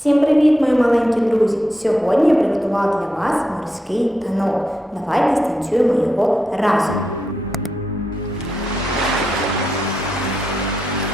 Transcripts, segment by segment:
Всім привіт, мої маленькі друзі! Сьогодні я приготувала для вас морський танок. Давайте станцюємо його разом.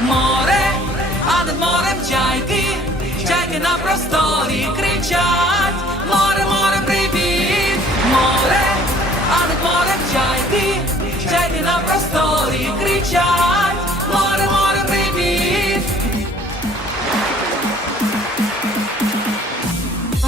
Море, а над морем чайки, чайки на просторі кричать.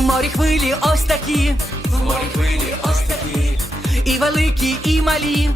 Морі хвилі ось такі, в морі хвилі ось такі, і великі, і малі,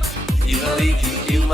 і великі, і малі.